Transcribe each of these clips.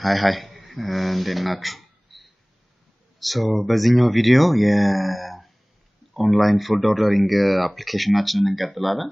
Hi hi እንዴት ናችሁ? በዚህኛው ቪዲዮ የ online food ordering application ኣችንን እንቀጥላለን።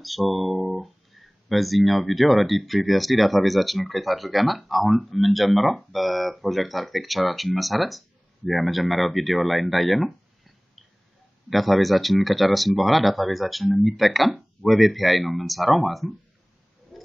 በዚህኛው ቪዲዮ already previously database ኣችንን create አድርገናል። አሁን የምንጀምረው በ project architecture ኣችን መሰረት የመጀመሪያው ቪዲዮ ላይ እንዳየነው database ኣችንን ከጨረስን በኋላ database ኣችንን የሚጠቀም web API ነው የምንሰራው ማለት ነው።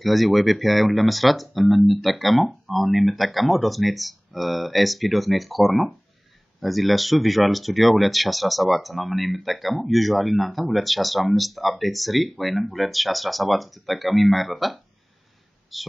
ስለዚህ web API ውን ለመስራት የምንጠቀመው አሁን የምጠቀመው .NET ASP .NET Core ነው። ስለዚህ ለእሱ Visual Studio 2017 ነው ምን የምጠቀመው። usually እናንተም 2015 update three ወይንም 2017 ብትጠቀሙ ይመረጣል። so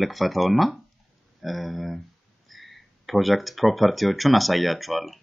ልክፈተውና project property ዎቹን አሳያችኋለሁ።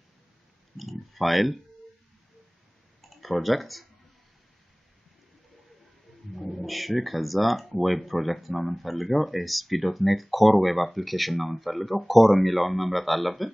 File Project እሺ ከዛ web project ነው የምንፈልገው። ASP .NET Core web application ነው የምንፈልገው። Core የሚለውን መምረጥ አለብን።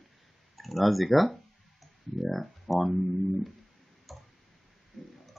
ከዛ እዚህ ጋር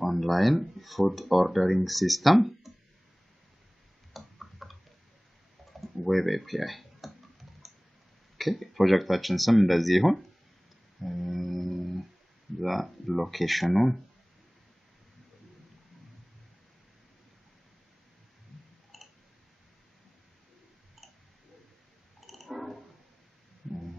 online food ordering system web API project ኣችን ስም እንደዚህ ይሁን። location ኑን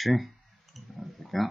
እሺ እዚህ ጋር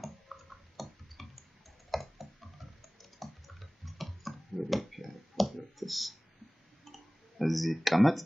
እዚህ ይቀመጥ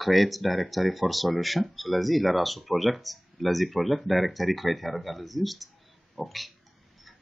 create directory for solution። ስለዚህ ለራሱ ፕሮጀክት ለዚህ project directory create ያደርጋል እዚህ ውስጥ። okay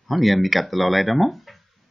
አሁን የሚቀጥለው ላይ ደግሞ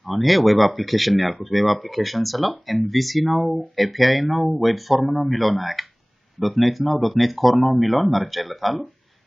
አሁን ይሄ web application ያልኩት web application ስለው MVC ነው API ነው web form ነው የሚለውን አያውቅም። .NET ነው .NET Core ነው የሚለውን መርጬለታለሁ።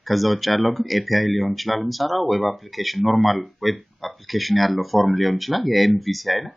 ከዛ ውጭ ያለው ግን API ሊሆን ይችላል የምሰራው web application normal web application ያለው form ሊሆን ይችላል የ MVC አይነት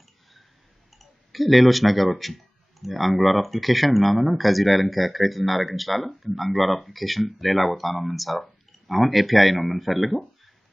ሌሎች ነገሮችም የ Angular application ምናምንም ከዚህ ላይ create ልናደርግ እንችላለን። ግን Angular application ሌላ ቦታ ነው የምንሰራው። አሁን API ነው የምንፈልገው።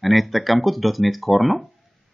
እኔ የተጠቀምኩት .NET Core ነው።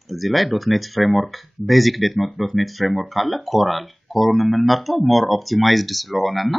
እዚህ ላይ .NET Framework basic .NET Framework አለ፣ Core አለ። Core ኡን የምንመርጠው more optimized ስለሆነ እና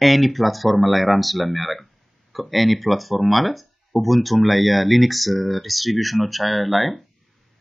any platform ላይ run ስለሚያደርግ any platform ማለት Ubuntu ም ላይ የ Linux distribution ኦች ላይም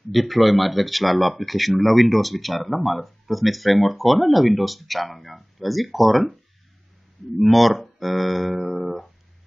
deploy ማድረግ ይችላሉ። application ኑ ለ Windows ብቻ አይደለም ማለት ነው። .NET Framework ከሆነ ለ Windows ብቻ ነው የሚሆነው። ስለዚህ Core ን more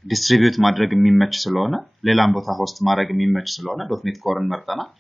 distribute ማድረግ የሚመች ስለሆነ ሌላም ቦታ host ማድረግ የሚመች ስለሆነ .NET Core ን መርጠናል።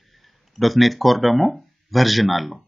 .NET Core ደግሞ version አለው።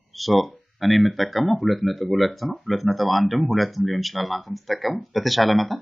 እኔ የምጠቀመው ሁለት ነጥብ ሁለት ነው። ሁለት ነጥብ አንድም ሁለትም ሊሆን ይችላል እናንተ የምትጠቀሙት። በተቻለ መጠን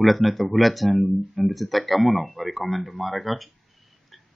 ሁለት ነጥብ ሁለትን እንድትጠቀሙ ነው recommend ማደርጋችሁ።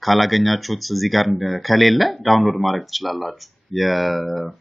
ካላገኛችሁት እዚህ ጋር ከሌለ download ማድረግ ትችላላችሁ። የጉግል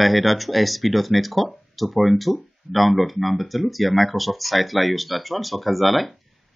ላይ ሄዳችሁ ASP .NET Core two point two download ምናምን ብትሉት የ Microsoft site ላይ ይወስዳችኋል። so ከዛ ላይ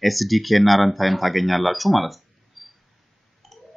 SDK እና runtime ታገኛላችሁ ማለት ነው።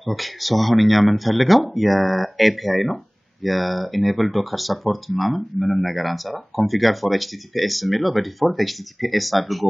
okay so አሁን እኛ የምንፈልገው የ API ነው። የ enable Docker support ምናምን ምንም ነገር አንሰራ። configure for HTTPS የሚለው በ default HTTPS አድርጎ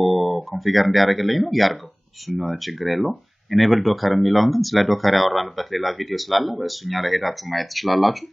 configure እንዲያደርግልኝ ነው ያርገው። እሱን ችግር የለው። enable Docker የሚለውን ግን ስለ Docker ያወራንበት ሌላ ቪዲዮ ስላለ በእሱኛ ላይ ሄዳችሁ ማየት ትችላላችሁ።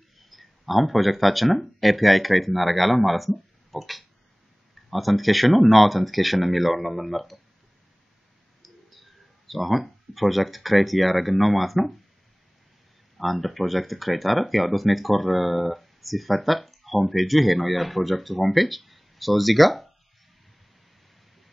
አሁን project ኣችንን API create እናደርጋለን ማለት ነው። okay authentication ኑ no authentication የሚለውን ነው የምንመርጠው። አሁን project create እያደረግን ነው ማለት ነው። አንድ project create አደረግ። ያው .NET Core ሲፈጠር home page ኡ ይሄ ነው የ project ቱ home page። እዚህ ጋር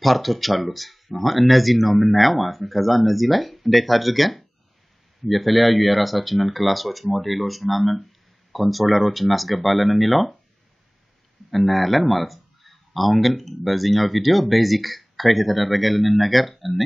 part ኦች አሉት። አሁን እነዚህን ነው የምናየው ማለት ነው። ከዛ እነዚህ ላይ እንዴት አድርገን የተለያዩ የራሳችንን class ኦች፣ model ኦች፣ ምናምን controller ኦች እናስገባለን የሚለውን እናያለን ማለት ነው። አሁን ግን በዚህኛው ቪዲዮ basic create የተደረገልንን ነገር እኔ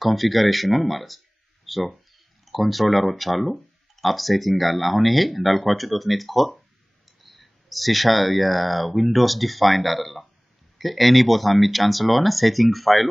configuration ኑን ማለት ነው። controller ኦች አሉ፣ app setting አለ። አሁን ይሄ እንዳልኳችሁ .NET Core የ Windows defined አይደለም። any ቦታ የሚጫን ስለሆነ setting file ኡ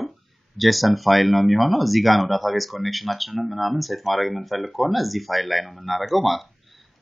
JSON file ነው የሚሆነው። እዚህ ጋር ነው database connection ኣችንን ምናምን set ማድረግ የምንፈልግ ከሆነ እዚህ ፋይል ላይ ነው የምናደርገው ማለት ነው።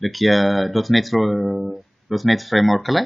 ልክ የ .NET Framework ላይ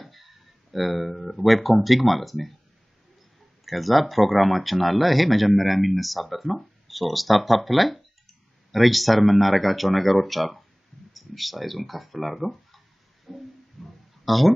web config ማለት ነው። ከዛ ፕሮግራማችን አለ። ይሄ መጀመሪያ የሚነሳበት ነው። startup ላይ register የምናደርጋቸው ነገሮች አሉ። ትንሽ size ኡን ከፍ ላድርገው። አሁን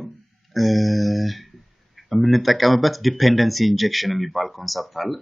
የምንጠቀምበት dependency injection የሚባል concept አለ።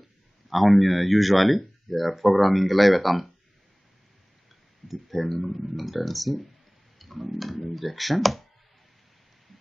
አሁን usually የ programming ላይ በጣም dependency injection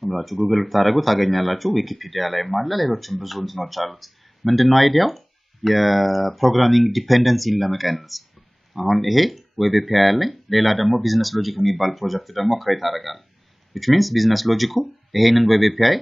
ብላችሁ ጉግል ብታደረጉ ታገኛላችሁ። ዊኪፒዲያ ላይም አለ፣ ሌሎችም ብዙ እንትኖች አሉት። ምንድነው idea ው? የ programming dependency ን ለመቀነስ አሁን ይሄ web API አለኝ፣ ሌላ ደግሞ business logic የሚባል ፕሮጀክት ደግሞ create አደርጋለሁ። which means business logic ኡ ይሄንን Web API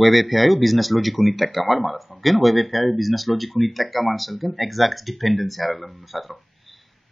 Web API ዩ business logic ኡን ይጠቀማል ማለት ነው። ግን Web API ዩ business logic ኡን ይጠቀማል ስል ግን exact dependency አይደለም የምንፈጥረው፣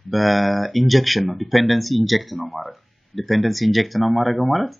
በ injection ነው። dependency inject ነው ማድረግ dependency inject ነው ማድረገው ማለት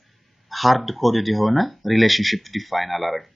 hard coded የሆነ relationship define አላረግም።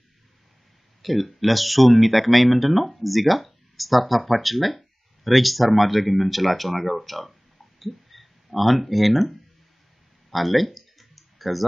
ለሱ የሚጠቅመኝ ምንድን ነው? እዚህ ጋር startup ኣችን ላይ register ማድረግ የምንችላቸው ነገሮች አሉ። አሁን ይሄንን አለኝ። ከዛ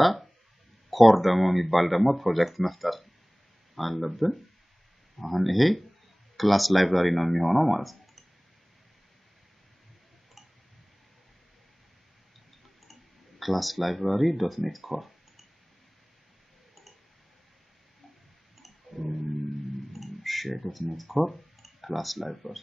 core ደግሞ የሚባል ደግሞ ፕሮጀክት መፍጠር አለብን። አሁን ይሄ class library ነው የሚሆነው ማለት ነው። class library dot net core dot net core class library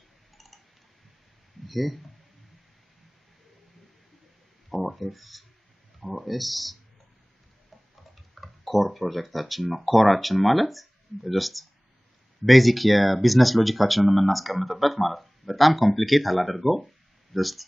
ይሄ OFOS core project ኣችን ነው። core ኣችን ማለት just basic የ business logic ኣችንን የምናስቀምጥበት ማለት ነው። በጣም complicate አላደርገው just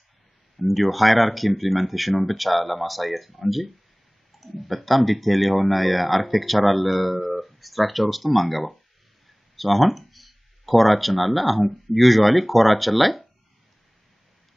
እንዲሁ hierarchy implementation ኡን ብቻ ለማሳየት ነው እንጂ በጣም detail የሆነ የ architectural structure ውስጥም አንገባው። አሁን core ኣችን አለ። አሁን usually core ኣችን ላይ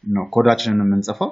ነው ኮዳችንን የምንጽፈው።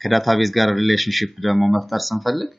ከ database ጋር relationship ደግሞ መፍጠር ስንፈልግ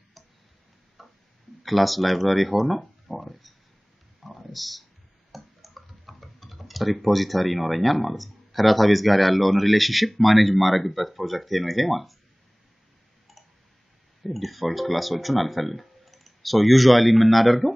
class library ሆኖ repository ይኖረኛል ማለት ነው። ከ database ጋር ያለውን relationship manage የማድረግበት ፕሮጀክት ነው ይሄ ማለት ነው። default class ኦቹን አልፈልግም። ሶ ዩዥዋሊ የምናደርገው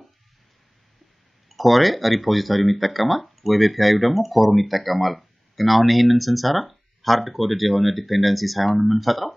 ኮሬ ሪፖዚተሪውን ይጠቀማል፣ ዌብ ኤፒአዩ ደግሞ ኮሩን ይጠቀማል። ግን አሁን ይሄንን ስንሰራ hard coded የሆነ dependency ሳይሆን የምንፈጥረው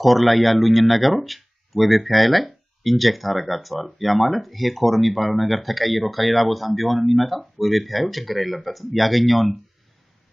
core ላይ ያሉኝን ነገሮች Web API ላይ inject አደርጋቸዋል። ያ ማለት ይሄ core የሚባለው ነገር ተቀይሮ ከሌላ ቦታም ቢሆን የሚመጣው Web API ዩ ችግር የለበትም። ያገኘውን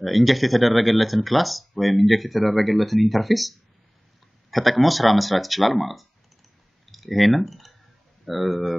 inject የተደረገለትን class ወይም inject የተደረገለትን interface ተጠቅሞ ስራ መስራት ይችላል ማለት ነው። ይሄንን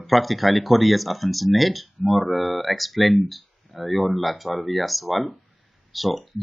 practically code እየጻፍን ስንሄድ more explained ይሆንላቸዋል ብዬ አስባለሁ።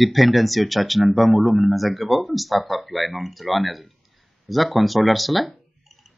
dependency ዎቻችንን በሙሉ የምንመዘግበው ግን startup ላይ ነው የምትለዋን ያዙልኝ። እዛ controllers ላይ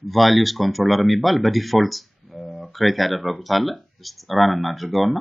values controller የሚባል በ default create ያደረጉት አለ። run እናድርገው እና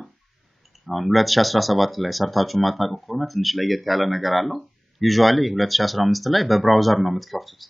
አሁን 2017 ላይ ሰርታችሁ ማታውቁ ከሆነ ትንሽ ለየት ያለ ነገር አለው። usually 2015 ላይ በ browser ነው የምትከፍቱት።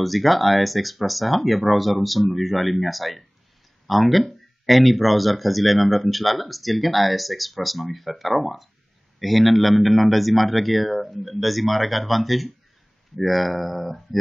እዚህ ጋር IIS Express ሳይሆን የ browser ኡን ስም ነው usually የሚያሳየው። አሁን ግን any browser ከዚህ ላይ መምረጥ እንችላለን። still ግን IIS Express ነው የሚፈጠረው ማለት ነው። ይሄንን ለምንድን ነው እንደዚህ ማድረግ እንደዚህ ማድረግ advantage ኡ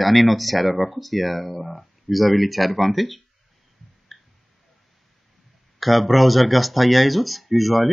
እኔ notice ያደረኩት የ usability advantage ከ browser ጋር ስታያይዙት usually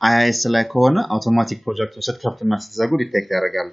IIS ላይ ከሆነ automatic project ኡ ስትከፍትና ስትዘጉ detect ያደርጋል።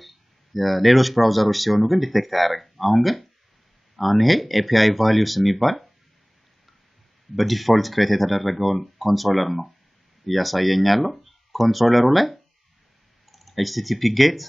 ሌሎች browser ኦች ሲሆኑ ግን detect አያደርግም። አሁን ግን አሁን ይሄ API values የሚባል በ default create የተደረገውን controller ነው እያሳየኝ ያለው። controller ኡ ላይ HTTP get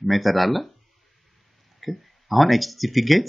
method አለ። አሁን HTTP get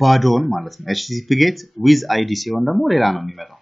ባዶውን ማለት ነው። HTTP get with ID ሲሆን ደግሞ ሌላ ነው የሚመጣው።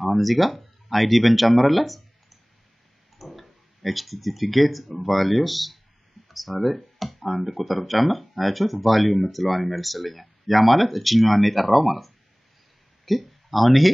አሁን እዚህ ጋር ID ብንጨምርለት HTTP get values ምሳሌ አንድ ቁጥር ጨምር አያችሁት፣ value የምትለዋን ይመልስልኛል። ያ ማለት እችኛዋን የጠራው ማለት ነው። አሁን ይሄ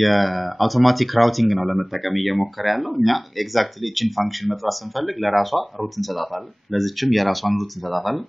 የ automatic routing ነው ለመጠቀም እየሞከረ ያለው። እኛ exactly እችን function መጥራት ስንፈልግ ለራሷ route እንሰጣታለን፣ ለዚችም የራሷን route እንሰጣታለን።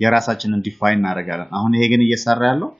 የራሳችንን define እናደርጋለን። አሁን ይሄ ግን እየሰራ ያለው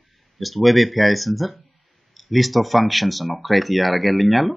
just Web API ስንሰራ list of functions ነው create እያደረገልኝ ያለው።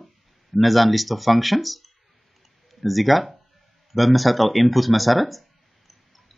እነዛን list of functions እዚህ ጋር በምሰጠው input መሰረት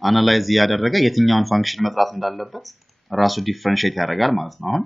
analyze እያደረገ የትኛውን function መጥራት እንዳለበት ራሱ differentiate ያደርጋል ማለት ነው። አሁን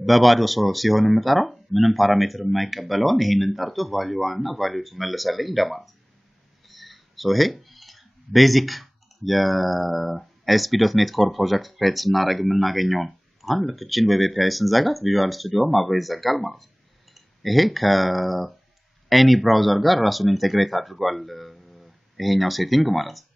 በባዶ ሲሆን የምጠራው ምንም parameter የማይቀበለውን ይሄንን ጠርቶ value one እና value two መለሰልኝ እንደማለት ነው። ይሄ basic የ ASP dot net core project create ስናደርግ የምናገኘውን አሁን ልክ እችን Web API ስንዘጋት Visual Studio ም አብሮ ይዘጋል ማለት ነው። ይሄ ከ any browser ጋር ራሱን integrate አድርጓል ይሄኛው setting ማለት ነው።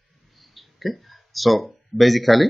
so basically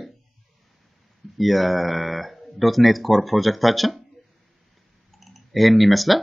የ dot net core project ኣችን ይሄን ይመስላል።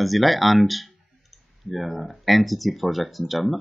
እዚህ ላይ አንድ የ entity project እንጨምር።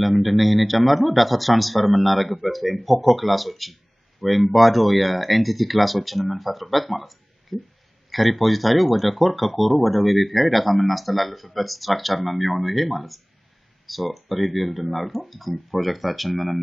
ለምንድነው ይሄን የጨመርነው? data transfer የምናደርግበት ወይም POCO class ኦችን ወይም ባዶ የ entity class ኦችን የምንፈጥርበት ማለት ነው። ከሪፖዚታሪው ወደ ኮር ከኮሩ ወደ ዌብ ኤፒአይ ዳታ የምናስተላልፍበት ስትራክቸር ነው የሚሆነው ይሄ ማለት ነው። rebuild እናድርገው። ፕሮጀክታችን ምንም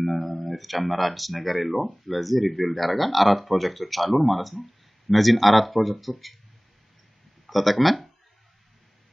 የተጨመረ አዲስ ነገር የለውም። ስለዚህ rebuild ያደርጋል። አራት ፕሮጀክቶች አሉን ማለት ነው። እነዚህን አራት ፕሮጀክቶች ተጠቅመን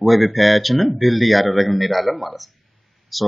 Web API ያችንን build እያደረግን እንሄዳለን ማለት ነው።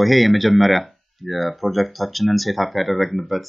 ይሄ የመጀመሪያ የፕሮጀክታችንን setup ያደረግንበት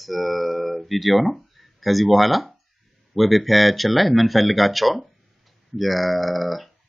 ቪዲዮ ነው። ከዚህ በኋላ Web API ያችን ላይ የምንፈልጋቸውን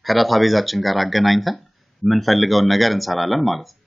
ከ database አችን ጋር አገናኝተን የምንፈልገውን ነገር እንሰራለን ማለት ነው።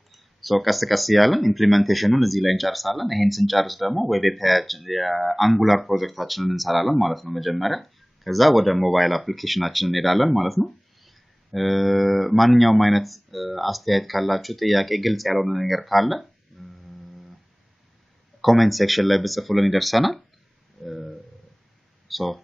ቀስ ቀስ እያለን implementation ኡን እዚህ ላይ እንጨርሳለን። ይሄን ስንጨርስ ደግሞ Web API ያችን የ Angular ፕሮጀክታችንን እንሰራለን ማለት ነው መጀመሪያ። ከዛ ወደ ሞባይል application አችን እንሄዳለን ማለት ነው። ማንኛውም አይነት አስተያየት ካላችሁ፣ ጥያቄ፣ ግልጽ ያልሆነ ነገር ካለ comment section ላይ ብጽፉልን ይደርሰናል።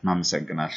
እናመሰግናል።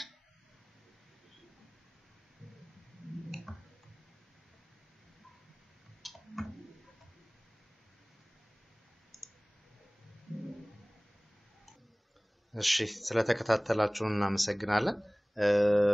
እሺ ስለተከታተላችሁን እናመሰግናለን።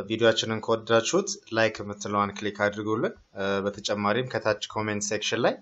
ቪዲዮችንን ከወደዳችሁት like የምትለዋን click አድርጉልን። በተጨማሪም ከታች comment section ላይ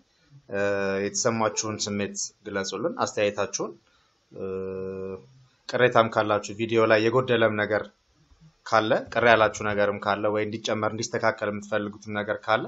የተሰማችሁን ስሜት ግለጹልን፣ አስተያየታችሁን። ቅሬታም ካላችሁ ቪዲዮ ላይ የጎደለም ነገር ካለ ቅር ያላችሁ ነገርም ካለ ወይ እንዲጨመር እንዲስተካከል የምትፈልጉትም ነገር ካለ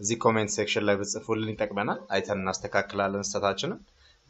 እዚህ comment section ላይ ብጽፉልን ይጠቅመናል። አይተን እናስተካክላለን ስህተታችንን።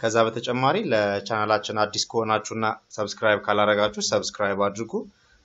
ከዛ በተጨማሪ ለቻናላችን አዲስ ከሆናችሁና subscribe ካላረጋችሁ subscribe አድርጉ።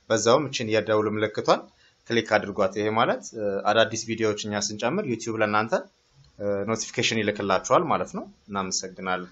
በዛውም እችን የደውል ምልክቷን click አድርጓት። ይሄ ማለት አዳዲስ ቪዲዮዎች እኛ ስንጨምር YouTube ለእናንተ notification ይልክላችኋል ማለት ነው። እናመሰግናለን።